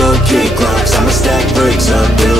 low-key clocks. I'ma stack bricks up, build